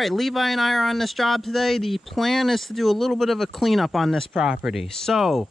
Right, Levi and I are on this job today. The plan is to do a little bit of a cleanup on this property. So,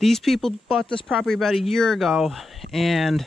these people bought this property about a year ago, and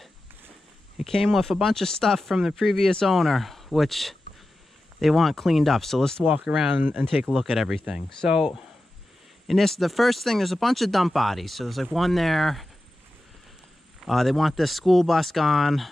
it came with a bunch of stuff from the previous owner, which they want cleaned up. So let's walk around and take a look at everything. So, in this, the first thing, there's a bunch of dump bodies. So there's like one there. Uh, they want this school bus gone.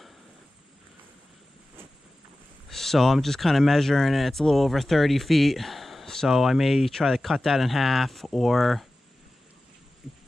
So I'm just kind of measuring it. It's a little over 30 feet. So I may try to cut that in half or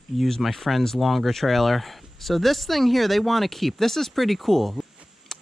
use my friend's longer trailer. So this thing here, they want to keep. This is pretty cool.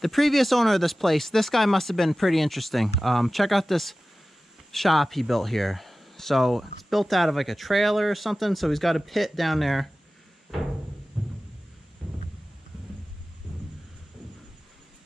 The previous owner of this place, this guy must have been pretty interesting. Um, check out this shop he built here. So it's built out of like a trailer or something. So he's got a pit down there.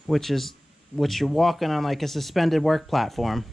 Which is which you're walking on like a suspended work platform.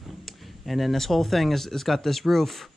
And then this whole thing is, is got this roof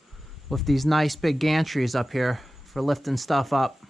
with these nice big gantries up here for lifting stuff up.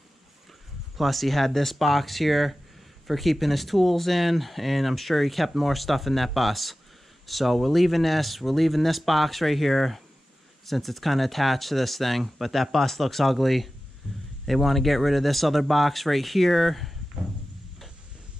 Plus he had this box here for keeping his tools in and I'm sure he kept more stuff in that bus. So we're leaving this, we're leaving this box right here since it's kind of attached to this thing, but that bus looks ugly. They want to get rid of this other box right here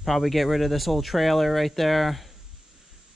Probably get rid of this old trailer right there.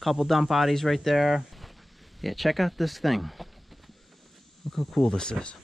Couple dump bodies right there. Yeah, check out this thing. Look how cool this is.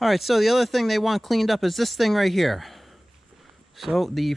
All right, so the other thing they want cleaned up is this thing right here. So the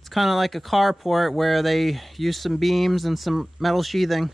it's kind of like a carport where they use some beams and some metal sheathing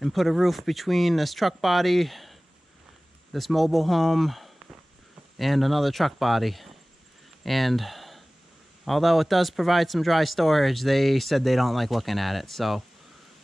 and put a roof between this truck body, this mobile home, and another truck body. And although it does provide some dry storage, they said they don't like looking at it. So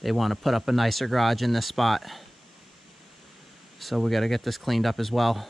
they want to put up a nicer garage in this spot. So we got to get this cleaned up as well. All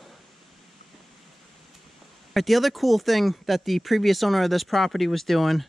right, the other cool thing that the previous owner of this property was doing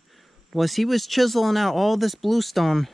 was he was chiseling out all this bluestone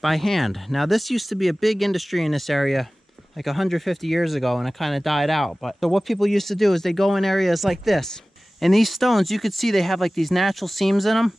by hand. Now this used to be a big industry in this area like 150 years ago and it kind of died out. But so what people used to do is they go in areas like this. And these stones, you could see they have like these natural seams in them.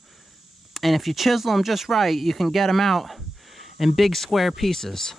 And if you chisel them just right, you can get them out in big square pieces.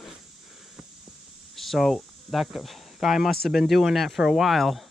So that guy must have been doing that for a while.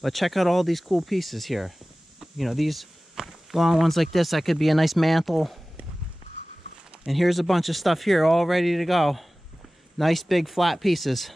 But check out all these cool pieces here. You know, these long ones like this, that could be a nice mantle. And here's a bunch of stuff here all ready to go. Nice big flat pieces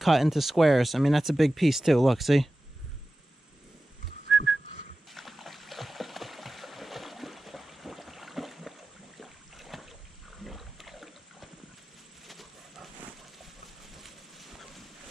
cut into squares. I mean, that's a big piece too. Look, see?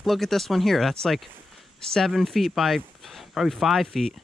Look at this one here. That's like seven feet by probably five feet.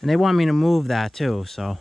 And they want me to move that too, so.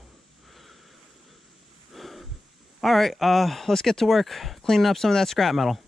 All right, uh, let's get to work cleaning up some of that scrap metal.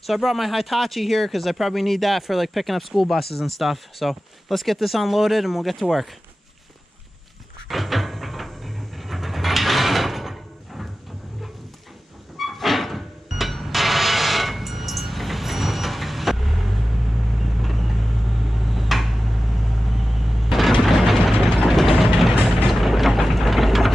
So I brought my Hitachi here because I probably need that for like picking up school buses and stuff. So let's get this unloaded and we'll get to work.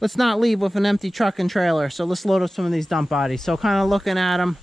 Let's not leave with an empty truck and trailer. So let's load up some of these dump bodies. So kind of looking at them,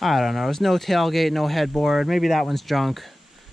I don't know. There's no tailgate, no headboard. Maybe that one's junk.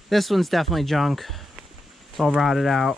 This one's definitely junk. It's all rotted out.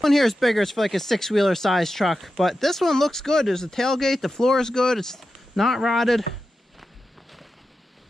One here is bigger. It's for like a six-wheeler size truck. But this one looks good. There's a tailgate. The floor is good. It's not rotted.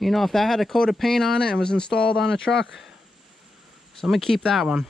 You know, if that had a coat of paint on it and was installed on a truck. So I'm going to keep that one.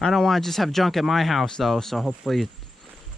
I don't want to just have junk at my house though, so hopefully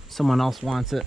someone else wants it.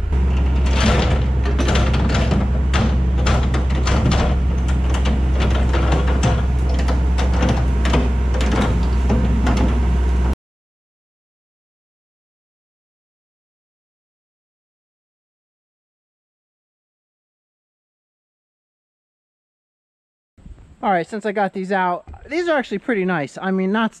All right, since I got these out, these are actually pretty nice. I mean, not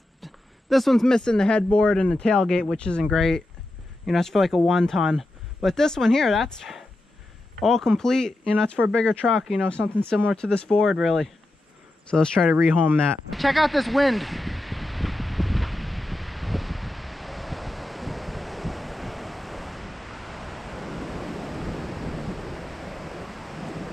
this one's missing the headboard and the tailgate, which isn't great. You know, it's for like a one ton. But this one here, that's all complete. You know, it's for a bigger truck, you know, something similar to this Ford, really. So let's try to rehome that. Check out this wind.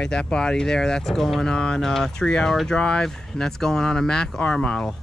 Right, that body there, that's going on a three hour drive and that's going on a Mack R model.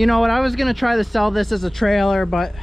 You know what, I was gonna try to sell this as a trailer, but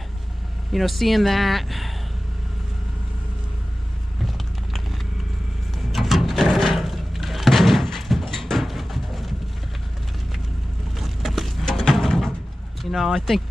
you know, seeing that You know, I think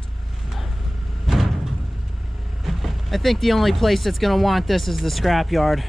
I think the only place that's gonna want this is the scrapyard.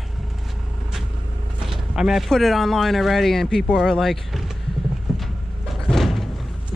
I mean, I put it online already and people are like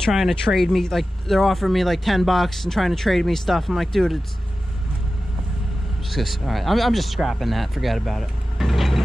trying to trade me, like they're offering me like 10 bucks and trying to trade me stuff. I'm like, dude, it's just, all right, I'm, I'm just scrapping that. Forget about it.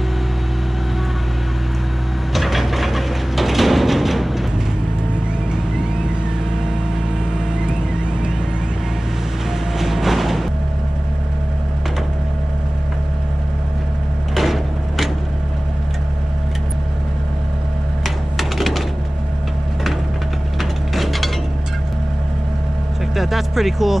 Pretty cool.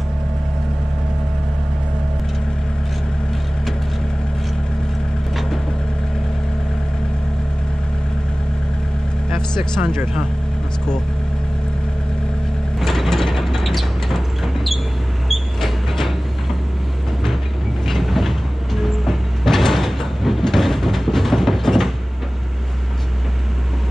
F600, huh? That's cool.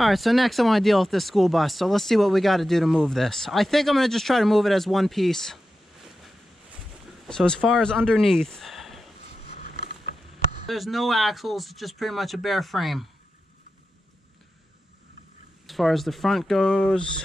All right, so next I want to deal with this school bus. So let's see what we got to do to move this. I think I'm going to just try to move it as one piece. So as far as underneath, there's no axles, just pretty much a bare frame. As far as the front goes,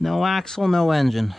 no axle, no engine.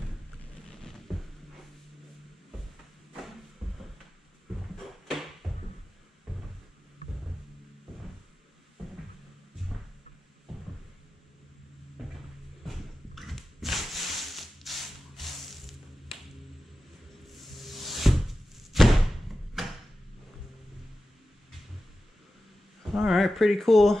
Pretty cool.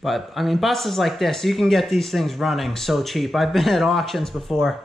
But I mean, buses like this, you can get these things running so cheap. I've been at auctions before,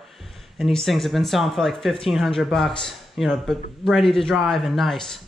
and these things have been selling for like fifteen hundred bucks. You know, but ready to drive and nice.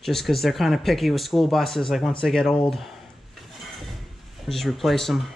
Just because they're kind of picky with school buses, like once they get old, I just replace them.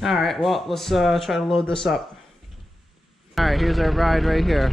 All right, well, let's uh, try to load this up. All right, here's our ride right here.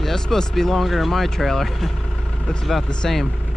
That's supposed to be longer than my trailer. Looks about the same.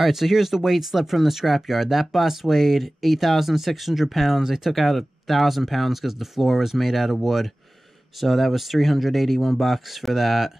All right, so here's the weight slip from the scrapyard. That bus weighed 8,600 pounds. They took out a thousand pounds because the floor was made out of wood. So that was 381 bucks for that.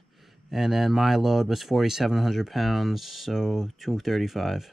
And then my load was 4,700 pounds, so 235.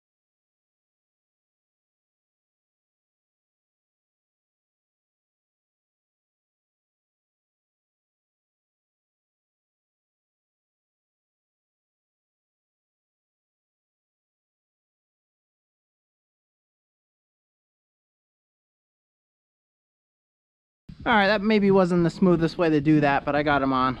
All right, that maybe wasn't the smoothest way to do that, but I got them on.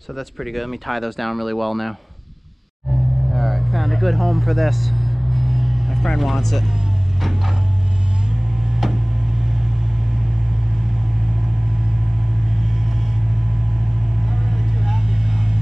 So that's pretty good. Let me tie those down really well now. All right, found a good home for this. My friend wants it.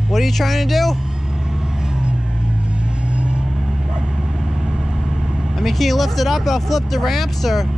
What are you trying to do? I mean, can you lift it up? I'll flip the ramps or...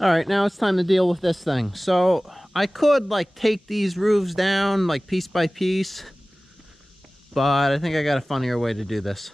All right, now it's time to deal with this thing. So I could like take these roofs down like piece by piece, but I think I got a funnier way to do this.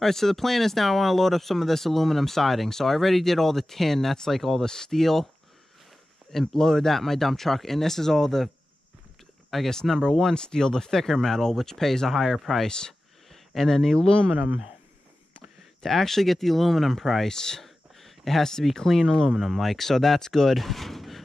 All right, so the plan is now I want to load up some of this aluminum siding. So I already did all the tin. That's like all the steel and loaded that in my dump truck. And this is all the, I guess, number one steel, the thicker metal, which pays a higher price. And then the aluminum, to actually get the aluminum price, it has to be clean aluminum. Like, so that's good.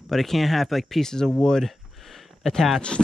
But it can't have like pieces of wood attached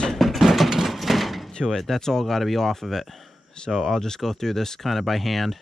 to it. That's all got to be off of it. So I'll just go through this kind of by hand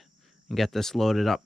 and get this loaded up.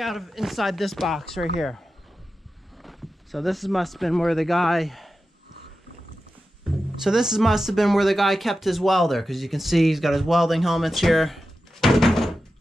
Out of inside this box right here. So this must have been where the guy. So this must have been where the guy kept his welder, because you can see he's got his welding helmets here,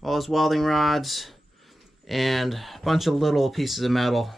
all his welding rods, and a bunch of little pieces of metal.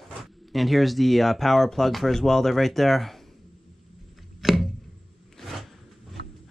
And here's the uh, power plug for his welder right there.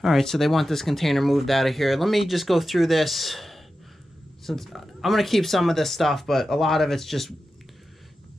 All right, so they want this container moved out of here. Let me just go through this. Since I'm gonna keep some of this stuff, but a lot of it's just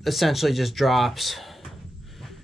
essentially just drops.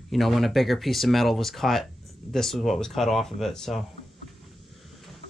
You know, when a bigger piece of metal was cut, this was what was cut off of it. So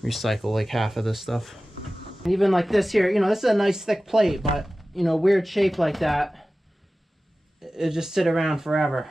recycle like half of this stuff. Even like this here, you know, this is a nice thick plate, but you know, weird shape like that, it just sit around forever.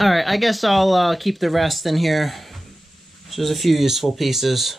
All right, I guess I'll uh, keep the rest in here. There's a few useful pieces.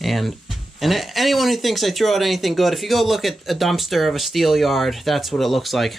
And and anyone who thinks I throw out anything good, if you go look at a dumpster of a steel yard, that's what it looks like.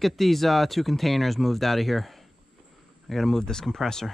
Let's get these uh, two containers moved out of here. I gotta move this compressor.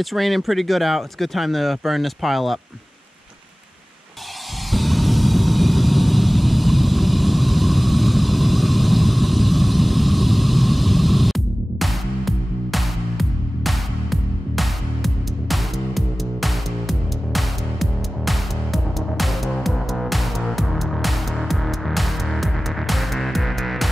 It's raining pretty good out. It's a good time to burn this pile up.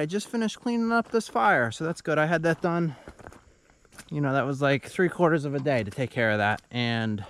I just finished cleaning up this fire, so that's good. I had that done. You know, that was like three quarters of a day to take care of that and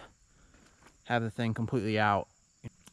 have the thing completely out.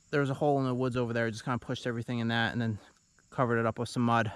There was a hole in the woods over there. I just kind of pushed everything in that and then covered it up with some mud.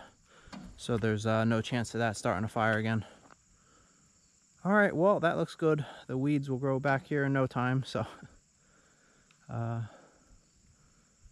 So there's uh, no chance of that starting a fire again. All right, well, that looks good. The weeds will grow back here in no time, so uh,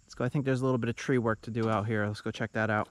let's go. I think there's a little bit of tree work to do out here. Let's go check that out.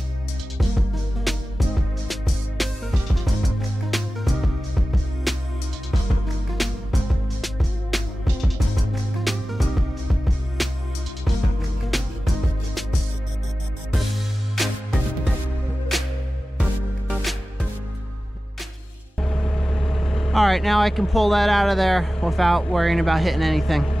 Right, now I can pull that out of there without worrying about hitting anything.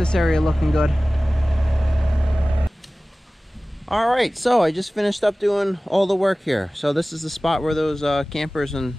This area looking good. All right, so I just finished up doing all the work here. So this is the spot where those uh, campers and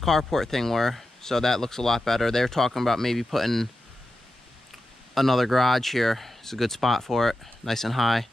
carport thing were. So that looks a lot better. They're talking about maybe putting another garage here. It's a good spot for it, nice and high.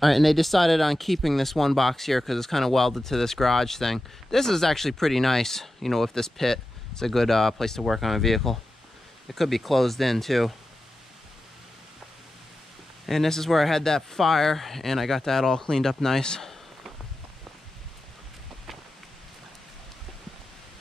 All right, and they decided on keeping this one box here because it's kind of welded to this garage thing. This is actually pretty nice, you know, with this pit. It's a good uh, place to work on a vehicle. It could be closed in too. And this is where I had that fire and I got that all cleaned up nice.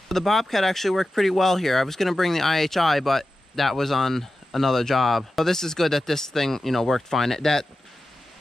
The Bobcat actually worked pretty well here. I was gonna bring the IHI, but that was on another job. So this is good that this thing, you know, worked fine. That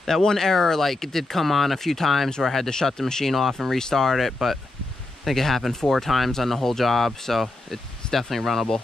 that one error, like it did come on a few times where I had to shut the machine off and restart it, but I think it happened four times on the whole job. So it's definitely runnable.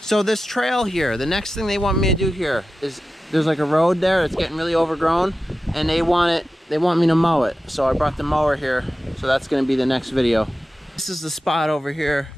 So this trail here, the next thing they want me to do here is there's like a road there it's getting really overgrown and they want it they want me to mow it. So I brought the mower here so that's to be the next video. This is the spot over here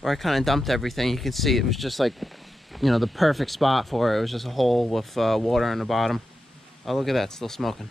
where I kind of dumped everything. You can see it was just like you know the perfect spot for it. It was just a hole with uh, water on the bottom. Oh look at that still smoking.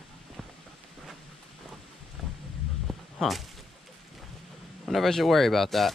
Huh. Wonder if I should worry about that.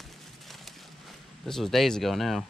This was days ago now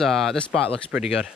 uh, this spot looks pretty good.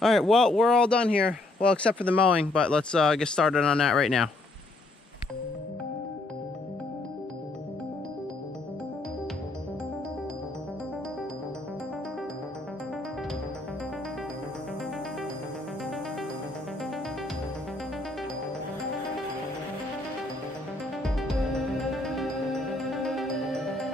All right, well, we're all done here. Well, except for the mowing, but let's uh, get started on that right now.